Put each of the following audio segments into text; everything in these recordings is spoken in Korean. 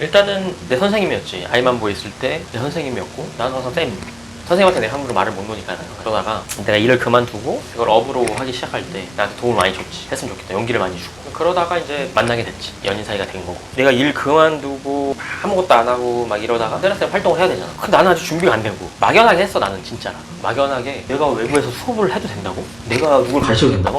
일단은 내 선생님이었지. 아이만보 있을 때 내 선생님이었고 나는 항상 쌤. 선생님한테 내가 함부로 말을 못 놓으니까 그러다가 내가 일을 그만두고 이걸 업으로 하기 시작할 때 나한테 도움을 많이 줬지. 했으면 좋겠다. 용기를 많이 주고. 그러다가 이제 만나게 됐지. 연인 사이가 된 거고. 내가 일 그만두고 아무것도 안 하고 막 이러다가 세라쌤 활동을 해야 되잖아. 근데 나는 아직 준비가 안 되고. 막연하게 했어 나는 진짜라 막연하게 내가 외부에서 수업을 해도 된다고? 내가 누굴 가르쳐도 된다고?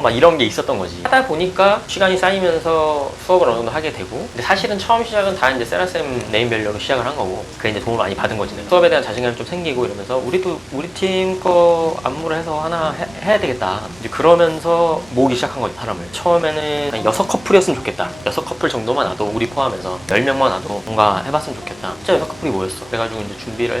막 이런 게 있었던 거지. 하다 보니까 시간이 쌓이면서 수업을 어느 정도 하게 되고. 근데 사실은 처음 시작은 다 이제 세라쌤 네임밸류로 시작을 한 거고. 그게 이제 도움을 많이 받은 거지. 수업에 대한 자신감이 좀 생기고 이러면서 우리 도 우리 팀 거 안무를 해서 하나 해, 야 되겠다. 이제 그러면서 모으기 시작한 거지 사람을. 처음에는 한 여섯 커플이었으면 좋겠다. 여섯 커플 정도만 와도 우리 포함해서 열 명만 와도 뭔가 해봤으면 좋겠다. 진짜 여섯 커플이 모였어. 그래가지고 이제 준비를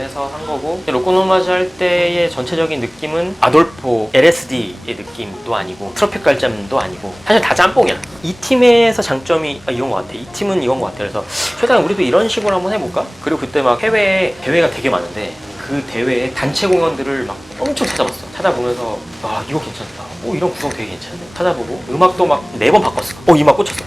해서 한 거고 로코노마즈 할 때의 전체적인 느낌은 아돌포 LSD의 느낌도 아니고 트로피칼 잼도 아니고 사실 다 짬뽕이야. 이 팀에서 장점이 아, 이건 것 같아. 이 팀은 이건 것 같아. 그래서 최대한 우리도 이런 식으로 한번 해볼까? 그리고 그때 막 해외에 대회가 되게 많은데 그 대회에 단체 공연들을 막 엄청 찾아봤어. 찾아보면서 아 이거 괜찮다. 오 이런 구성 되게 괜찮네. 찾아보고 음악도 막 네 번 바꿨어. 어이 음악 꽂혔어.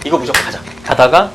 이거 무조건 가자. 가다가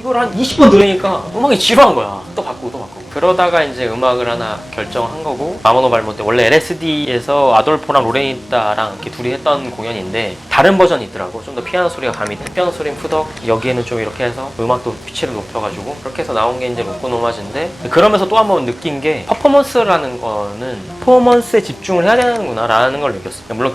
이걸 한 20번 들으니까 음악이 지루한 거야. 또 바꾸고 또 바꾸고. 그러다가 이제 음악을 하나 결정한 거고 마모노 발모 때 원래 LSD에서 아돌포랑 로레니따랑 이렇게 둘이 했던 공연인데 다른 버전이 있더라고. 좀 더 피아노 소리가 가미된 피아노 소리는 푸덕 여기에는 좀 이렇게 해서 음악도 피치를 높여가지고 그렇게 해서 나온 게 이제 로코노마즈인데 그러면서 또 한 번 느낀 게 퍼포먼스라는 거는 퍼포먼스에 집중을 해야 되는구나 라는 걸 느꼈어. 물론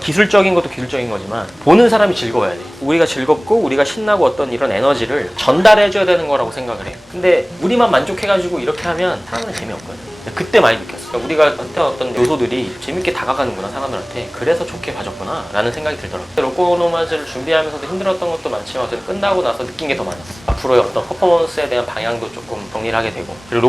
기술적인 것도 기술적인 거지만 보는 사람이 즐거워야 돼. 우리가 즐겁고 우리가 신나고 어떤 이런 에너지를 전달해줘야 되는 거라고 생각을 해. 근데 우리만 만족해가지고 이렇게 하면 사람은 재미없거든. 그때 많이 느꼈어. 그러니까 우리가 어떤 어떤 요소들이 재밌게 다가가는구나 사람들한테. 그래서 좋게 봐줬구나 라는 생각이 들더라고. 로코노마즈를 준비하면서도 힘들었던 것도 많지만 어쨌든 끝나고 나서 느낀 게 더 많았어. 앞으로의 어떤 퍼포먼스에 대한 방향도 조금 정리를 하게 되고. 그리고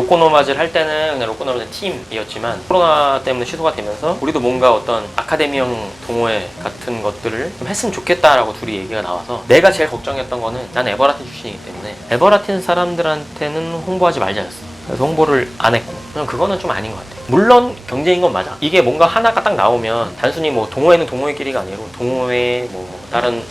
로코노마즈를 할 때는 그냥 로코노마즈 팀이었지만 코로나 때문에 취소가 되면서 우리도 뭔가 어떤 아카데미형 동호회 같은 것들을 좀 했으면 좋겠다라고 둘이 얘기가 나와서 내가 제일 걱정했던 거는 난 에버라틴 출신이기 때문에 에버라틴 사람들한테는 홍보하지 말자였어. 그래서 홍보를 안 했고 그거는 좀 아닌 것 같아 물론 경쟁인 건 맞아. 이게 뭔가 하나가 딱 나오면 단순히 뭐 동호회는 동호회끼리가 아니고 동호회 뭐 다른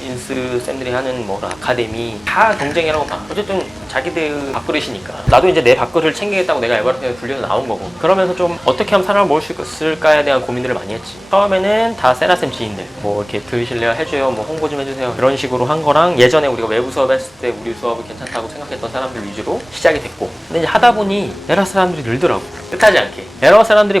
인스 쌤들이 하는 뭐 아카데미 다 경쟁이라고 봐. 어쨌든 자기들 밥그릇이니까. 나도 이제 내 밥그릇을 챙기겠다고 내가 에버라틴에 불려서 나온 거고. 그러면서 좀 어떻게 하면 사람을 모을 수 있을까에 대한 고민들을 많이 했지. 처음에는 다 세라쌤 지인들. 뭐 이렇게 들으실래요? 해줘요. 뭐 홍보 좀 해주세요. 그런 식으로 한 거랑 예전에 우리가 외부 수업 했을 때 우리 수업이 괜찮다고 생각했던 사람들 위주로 시작이 됐고. 근데 이제 하다 보니 에라 사람들이 늘더라고. 뜻하지 않게. 에러 사람들이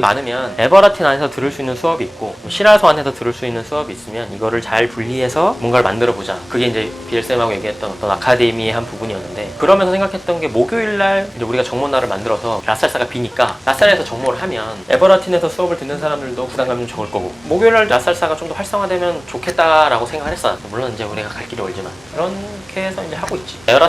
많으면 에버라틴 안에서 들을 수 있는 수업이 있고 시라소 안에서 들을 수 있는 수업이 있으면 이거를 잘 분리해서 뭔가를 만들어 보자. 그게 이제 비엘쌤하고 얘기했던 어떤 아카데미의 한 부분이었는데 그러면서 생각했던 게 목요일 날 이제 우리가 정모날을 만들어서 라살사가 비니까 라살에서 정모를 하면 에버라틴에서 수업을 듣는 사람들도 부담감이 좀 적을 거고 목요일 날 라살사가 좀 더 활성화되면 좋겠다라고 생각을 했어 물론 이제 우리가 갈 길이 멀지만. 그렇게 해서 이제 하고 있지. 에어라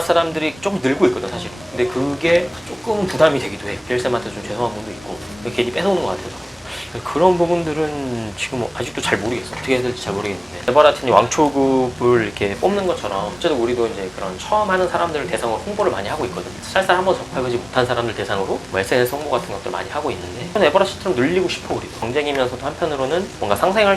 사람들이 조금 늘고 있거든 사실. 근데 그게 조금 부담이 되기도 해. 비엘쌤한테 좀 죄송한 부분도 있고 괜히 뺏어오는 것 같아서 그런 부분들은 지금 뭐 아직도 잘 모르겠어. 어떻게 해야 될지 잘 모르겠는데. 에버라틴이 왕초급을 이렇게 뽑는 것처럼, 어쨌든 우리도 이제 그런 처음 하는 사람들을 대상으로 홍보를 많이 하고 있거든. 살살 한번 접해보지 못한 사람들 대상으로 뭐 SNS 홍보 같은 것들 많이 하고 있는데, 에버라틴처럼 늘리고 싶어, 우리도. 경쟁이면서도 한편으로는 뭔가 상생할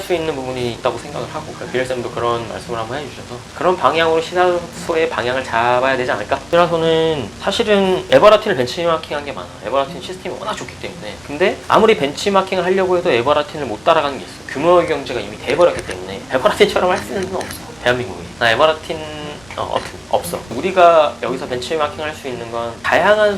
수 있는 부분이 있다고 생각을 하고, 그러니까 비엘쌤도 그런 말씀을 한번 해주셔서, 그런 방향으로 시사소의 방향을 잡아야 되지 않을까? 시사소는 사실은 에버라틴을 벤치마킹 한 게 많아. 에버라틴 시스템이 워낙 좋기 때문에. 근데 아무리 벤치마킹을 하려고 해도 에버라틴을 못 따라가는 게 있어. 규모의 경제가 이미 돼버렸기 때문에 에버라틴처럼 할 수 있는 건 없어. 대한민국에. 나 에버라틴 어, 없, 없어. 우리가 여기서 벤치마킹 할 수 있는 건 다양한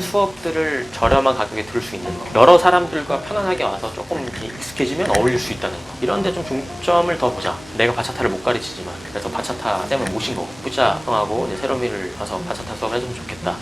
수업들을 저렴한 가격에 들을 수 있는 거. 여러 사람들과 편안하게 와서 조금 익숙해지면 어울릴 수 있다는 거. 이런 데 좀 중점을 더 보자. 내가 바차타를 못 가르치지만 그래서 바차타 쌤을 모신 거고 부자 형하고 이제 세로미를 가서 바차타 수업을 해주면 좋겠다.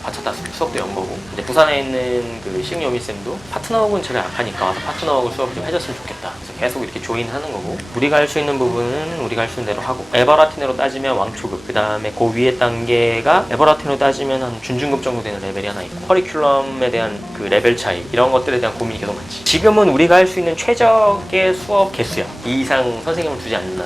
바차타 수업도 연 거고. 이제 부산에 있는 그 식요미 쌤도 파트너웍은 제가 약하니까 와서 파트너웍을 수업을 좀 해줬으면 좋겠다. 그래서 계속 이렇게 조인하는 거고. 우리가 할 수 있는 부분은 우리가 할 수 있는 대로 하고. 에버라틴으로 따지면 왕초급. 그 다음에 그 위에 단계가 에버라틴으로 따지면 한 준중급 정도 되는 레벨이 하나 있고. 커리큘럼에 대한 그 레벨 차이. 이런 것들에 대한 고민이 계속 많지. 지금은 우리가 할 수 있는 최적의 수업 개수야. 이 이상 선생님을 두지 않는다.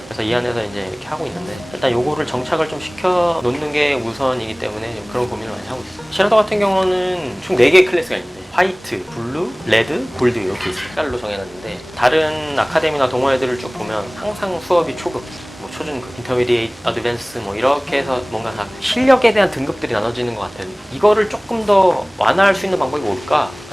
그래서 이 안에서 이제 이렇게 하고 있는데. 일단 요거를 정착을 좀 시켜 놓는 게 우선이기 때문에 좀 그런 고민을 많이 하고 있어 시라도 같은 경우는 총 4개의 클래스가 있는데 화이트, 블루, 레드, 골드 이렇게 색깔로 정해놨는데 다른 아카데미나 동호회들을 쭉 보면 항상 수업이 초급 뭐 초준, 인터미디에이트, 어드밴스 뭐 이렇게 해서 뭔가 다 실력에 대한 등급들이 나눠지는 것 같아요. 이거를 조금 더 완화할 수 있는 방법이 뭘까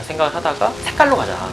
생각을 하다가 색깔로 가자.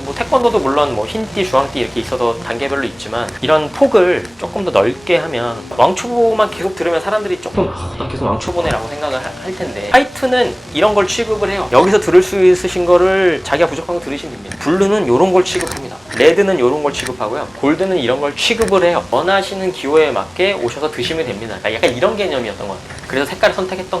뭐 태권도도 물론 뭐 흰띠, 주황띠 이렇게 있어도 단계별로 있지만 이런 폭을 조금 더 넓게 하면 왕초보만 계속 들으면 사람들이 조금 아, 나 계속 왕초보네라고 생각을 하- 할 텐데 화이트는 이런 걸 취급을 해요. 여기서 들을 수 있으신 거를 자기가 부족한 거 들으시면 됩니다. 블루는 이런 걸 취급합니다. 레드는 이런 걸 취급하고요. 골드는 이런 걸 취급을 해요. 원하시는 기호에 맞게 오셔서 드시면 됩니다. 그러니까 약간 이런 개념이었던 것 같아요. 그래서 색깔을 선택했던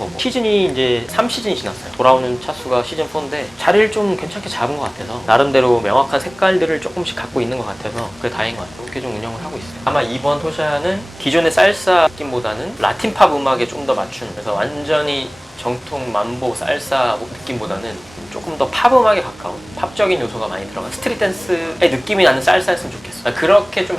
거고 시즌이 이제 3시즌이 지났어요. 돌아오는 차수가 시즌 4인데 자리를 좀 괜찮게 잡은 것 같아서 나름대로 명확한 색깔들을 조금씩 갖고 있는 것 같아서 그게 다행인 것 같아요. 그렇게 좀 운영을 하고 있어요. 아마 이번 토샤는 기존의 살사 느낌보다는 라틴 팝 음악에 좀 더 맞춘 그래서 완전히 정통 만보 살사 느낌보다는 조금 더 팝 음악에 가까운 팝적인 요소가 많이 들어간 스트릿 댄스의 느낌이 나는 살사였으면 좋겠어. 그렇게 좀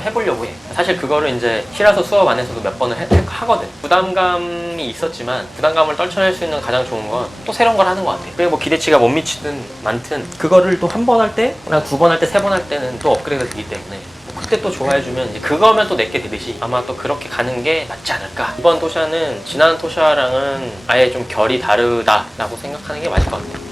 해보려고 해. 사실 그거를 이제 실화서 수업 안에서도 몇 번을 해- 하거든. 부담감이 있었지만 부담감을 떨쳐낼 수 있는 가장 좋은 건 또 새로운 걸 하는 것 같아. 그리고 뭐 기대치가 못 미치든 많든 그거를 또 한 번 할 때, 두 번 할 때, 세 번 할 때는 또 업그레이드 되기 때문에 그때 또 좋아해주면 이제 그거면 또 내게 되듯이 아마 또 그렇게 가는 게 맞지 않을까. 이번 토샤는 지난 토샤랑은 아예 좀 결이 다르다라고 생각하는 게 맞을 것 같아요.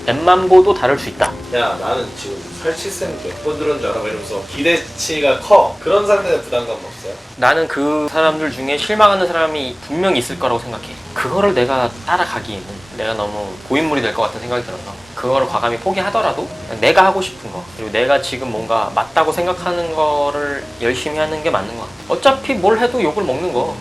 엠만보도 다를 수 있다. 야 나는 지금 설치쌤 몇 번 들은 줄 알아 막 이러면서 기대치가 커 그런 상태는 부담감 없어요? 나는 그 사람들 중에 실망하는 사람이 분명히 있을 거라고 생각해. 그거를 내가 따라가기에는 내가 너무 고인물이 될 것 같은 생각이 들어서 그거를 과감히 포기하더라도 내가 하고 싶은 거 그리고 내가 지금 뭔가 맞다고 생각하는 거를 열심히 하는 게 맞는 것 같아. 어차피 뭘 해도 욕을 먹는 거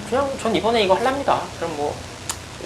그냥 전 이번에 이거 할랍니다. 그럼 뭐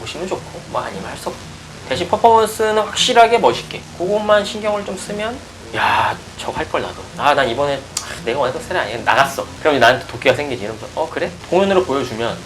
오시면 좋고 뭐 아니면 할 수 없고 대신 퍼포먼스는 확실하게 멋있게. 그것만 신경을 좀 쓰면 야 저거 할 걸 나도. 아 난 이번에 아, 내가 원했던 스타일 아니야. 나갔어. 그럼 나한테 도끼가 생기지. 이러면서 어 그래? 공연으로 보여주면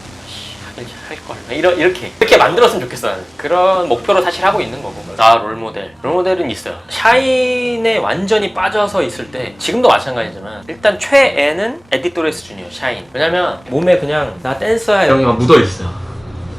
할걸. 이러, 이렇게. 이렇게 만들었으면 좋겠어 나는. 그런 목표로 사실 하고 있는 거고. 나 롤모델. 롤모델은 있어요. 샤인에 완전히 빠져서 있을 때 지금도 마찬가지지만 일단 최애는 에디 토레스 주니어 샤인. 왜냐면 몸에 그냥 나 댄서야 이런 게 막 묻어있어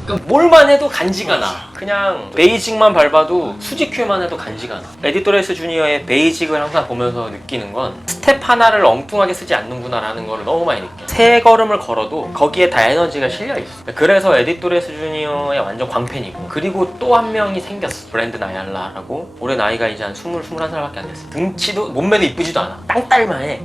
그러니까 뭘만 해도 간지가 나. 그냥 베이직만 밟아도 수직 큐만 해도 간지가 나. 에디토레스 주니어의 베이직을 항상 보면서 느끼는 건 스텝 하나를 엉뚱하게 쓰지 않는구나라는 거를 너무 많이 느껴. 세 걸음을 걸어도 거기에 다 에너지가 실려 있어. 그래서 에디토레스 주니어의 완전 광팬이고 그리고 또 한 명이 생겼어. 브랜드 나얄라라고 올해 나이가 이제 한 20, 21살밖에 안 됐어. 등치도 몸매도 이쁘지도 않아. 땅딸만 해.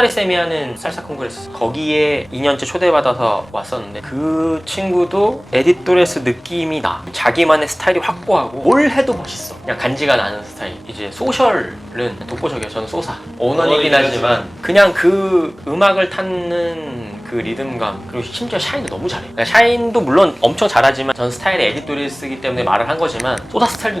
쌤이 하는 살사 콩그레스 거기에 2년째 초대받아서 왔었는데 그 친구도 에디토레스 느낌이 나. 자기만의 스타일이 확고하고 뭘 해도 멋있어. 그냥 간지가 나는 스타일. 이제 소셜은 독보적이야. 저는 소사. 오너이긴 하지만 그냥 그 음악을 타는 그 리듬감 그리고 심지어 샤인도 너무 잘해. 그러니까 샤인도 물론 엄청 잘하지만 전 스타일의 에디토리스기 때문에 말을 한 거지만 소사 스타일도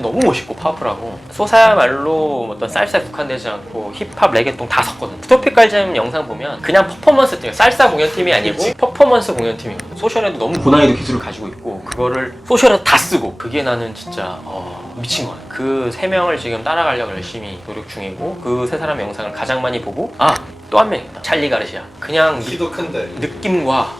너무 멋있고 파워풀하고 소사야말로 어떤 쌀쌀 국한되지 않고 힙합 레게통 다 섞거든. 스토피칼 잼 영상 보면 그냥 퍼포먼스 팀, 쌀쌀 공연팀이 아니고 퍼포먼스 공연팀이고 소셜에도 너무 고난이도 기술을 가지고 있고 그거를 소셜에 다 쓰고 그게 나는 진짜 어, 미친 거야. 그 세 명을 지금 따라가려고 열심히 노력 중이고 그 세 사람 영상을 가장 많이 보고 아또 한 명 있다. 찰리 가르시아. 그냥 키도 큰데 느낌과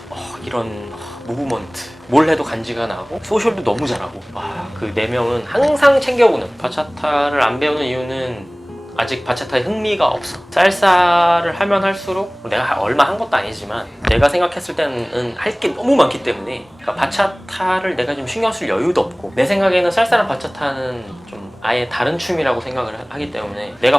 어, 이런 어, 무브먼트 뭘 해도 간지가 나고 소셜도 너무 잘하고 와그 네 명은 항상 챙겨보는 바차타를 안 배우는 이유는 아직 바차타에 흥미가 없어 쌀사를 하면 할수록 내가 얼마 한 것도 아니지만 내가 생각했을 때는 할 게 너무 많기 때문에 그러니까 바차타를 내가 좀 신경 쓸 여유도 없고 내 생각에는 쌀사랑 바차타는 좀 아예 다른 춤이라고 생각을 하기 때문에 내가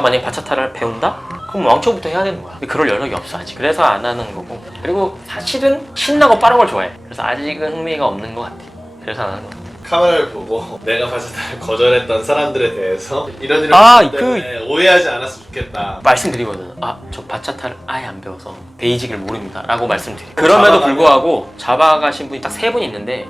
만약에 바차타를 배운다? 그럼 왕초부터 해야 되는 거야. 근데 그럴 여력이 없어 아직. 그래서 안 하는 거고. 그리고 사실은 신나고 빠른 걸 좋아해. 그래서 아직은 흥미가 없는 것 같아. 그래서 안 하는 거. 카메라를 보고 내가 바차타를 거절했던 사람들에 대해서 이런 이런 아, 것 때문에 오해하지 않았으면 좋겠다 말씀드리거든. 아, 저 바차타를 아예 안 배워서 베이직을 모릅니다. 라고 말씀드려요. 그럼에도 불구하고 잡아가신 분이 딱 세 분 있는데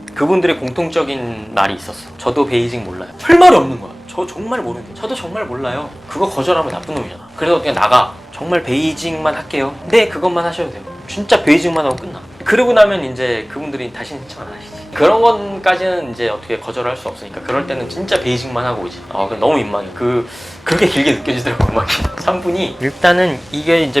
그분들의 공통적인 말이 있었어. 저도 베이직 몰라요. 할 말이 없는 거야. 저 정말 모르는데. 저도 정말 몰라요. 그거 거절하면 나쁜 놈이잖아. 그래서 그냥 나가. 정말 베이직만 할게요. 네, 그것만 하셔도 돼요. 진짜 베이직만 하고 끝나. 그러고 나면 이제 그분들이 다시는 신청 안 하시지. 그런 건까지는 이제 어떻게 거절할 수 없으니까 그럴 때는 진짜 베이직만 하고 오지. 아, 그 너무 민망해. 그 그렇게 길게 느껴지더라고 음악이. 3분이 일단은 이게 이제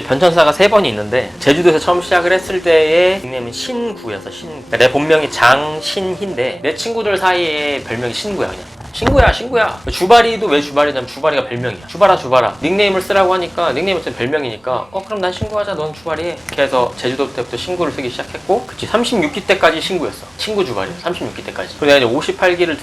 변천사가 세 번이 있는데 제주도에서 처음 시작을 했을 때의 닉네임은 신구였어. 신. 그러니까 내 본명이 장신희인데 내 친구들 사이에 별명이 신구야 그냥. 친구야 친구야. 주바리도 왜 주바리냐면 주바리가 별명이야. 주바라 주바라. 닉네임을 쓰라고 하니까 닉네임 어차피 별명이니까 어 그럼 난 친구하자. 넌 주바리 해. 이렇게 해서 제주도 때부터 친구를 쓰기 시작했고 그치. 36기 때까지 친구였어. 친구 주바리. 36기 때까지. 그리고 내가 이제 58기를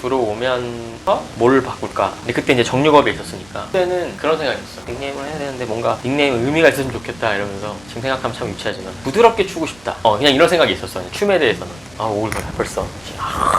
들어오면서 뭘 바꿀까? 근데 그때 이제 정육업에 있었으니까. 그때는 그런 생각이었어. 닉네임을 해야 되는데 뭔가 닉네임 의미가 있으면 좋겠다 이러면서 지금 생각하면 참 유치하지만 부드럽게 추고 싶다. 어 그냥 이런 생각이 있었어. 춤에 대해서는. 아 오글거려 벌써. 아, 왜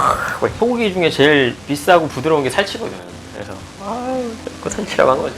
소고기 중에 제일 비싸고 부드러운 게 살치거든. 그래서 아유. 그 살치라고 한 거죠.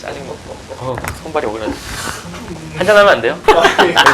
짜증 먹고. 어, 손발이 오그라져 한잔하면 안 돼요?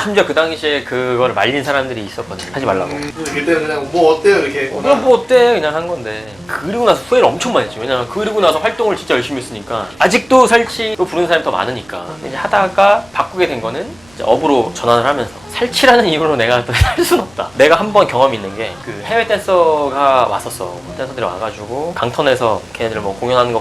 심지어 그 당시에 그걸 말린 사람들이 있었거든 하지 말라고. 그때는 그냥 뭐 어때요 이렇게? 어, 그럼 뭐 어때? 그냥 한 건데. 그리고 나서 후회를 엄청 많이 했지 왜냐면 그리고 나서 활동을 진짜 열심히 했으니까 아직도 살치로 부르는 사람이 더 많으니까. 이제 하다가 바꾸게 된 거는 이제 업으로 전환을 하면서 살치라는 이유로 내가 또할 수는 없다. 내가 한 번 경험이 있는 게 그 해외 댄서가 왔었어. 댄서들이 와가지고 강턴에서 걔네들 뭐 공연하는 거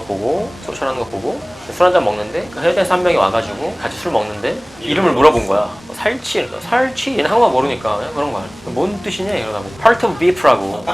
보고 소셜하는 거 보고 술 한잔 먹는데 그 해외 댄서 한 명이 와가지고 같이 술 먹는데 이름을 물어본 거야. 어, 살치 살치? 한국말 모르니까 그런 거야. 뭔 뜻이냐? 이러다고. part of beef라고.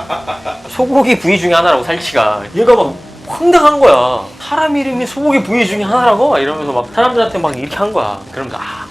소고기 부위 중에 하나라고 살치가. 얘가 막 황당한 거야. 사람 이름이 소고기 부위 중에 하나라고? 막 이러면서 막 사람들한테 막 이렇게 한 거야. 그러면서 아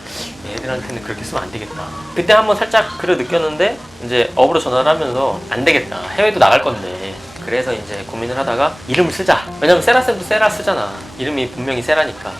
얘들한테는 그렇게 쓰면 안 되겠다. 그때 한번 살짝 그래 느꼈는데 이제 업으로 전화를 하면서 안 되겠다. 해외도 나갈 건데. 그래서 이제 고민을 하다가 이름을 쓰자. 왜냐면 세라쌤도 세라 쓰잖아. 이름이 분명히 세라니까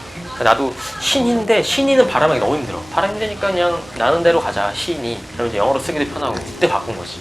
나도 신인데 신이는 발음하기 너무 힘들어. 발음 힘드니까 그냥 나는 대로 가자 신이. 그러면 이제 영어로 쓰기도 편하고 그때 바꾼 거지.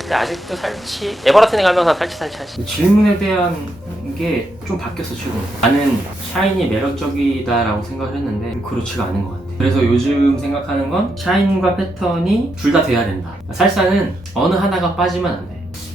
근데 아직도 살치 에버라틴에 가면 항상 살치 살치. 하지 질문에 대한 게 좀 바뀌었어 최근에 나는 샤인이 매력적이다라고 생각을 했는데 그렇지가 않은 것 같아. 그래서 요즘 생각하는 건 샤인과 패턴이 둘 다 돼야 된다. 살사는 어느 하나가 빠지면 안 돼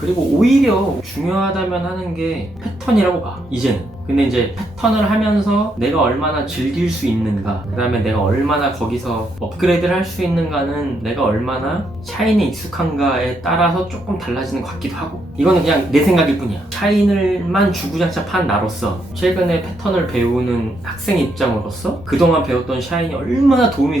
그리고 오히려 중요하다면 하는 게 패턴이라고 봐 이제는. 근데 이제 패턴을 하면서 내가 얼마나 즐길 수 있는가 그 다음에 내가 얼마나 거기서 업그레이드를 할 수 있는가는 내가 얼마나 샤인에 익숙한가에 따라서 조금 달라지는 것 같기도 하고. 이거는 그냥 내 생각일 뿐이야. 샤인을만 주구장창 판 나로서 최근에 패턴을 배우는 학생 입장으로서 그동안 배웠던 샤인이 얼마나 도움이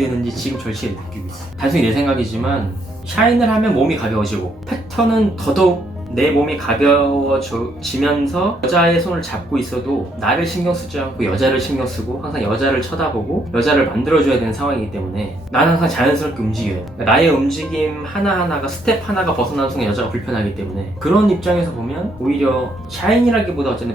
되는지 지금 절실히 느끼고 있어. 단순히 내 생각이지만 샤인을 하면 몸이 가벼워지고 패턴은 더더욱 내 몸이 가벼워지면서 여자의 손을 잡고 있어도 나를 신경 쓰지 않고 여자를 신경 쓰고 항상 여자를 쳐다보고 여자를 만들어줘야 되는 상황이기 때문에 나는 항상 자연스럽게 움직여요. 그러니까 나의 움직임 하나하나가 스텝 하나가 벗어나는 순간 여자가 불편하기 때문에 그런 입장에서 보면 오히려 샤인이라기보다 어쨌든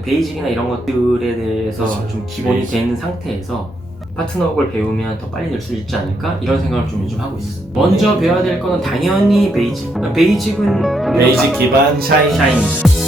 베이직이나 이런 것들에 대해서 그렇죠. 좀 기본이 베이직. 된 상태에서 파트너곡을 배우면 더 빨리 늘수 있지 않을까? 이런 생각을 좀 요즘 하고 있어. 먼저 배워야 될 거는 당연히 베이직. 베이직은 베이직 기반 샤인 샤인이지.